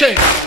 shake.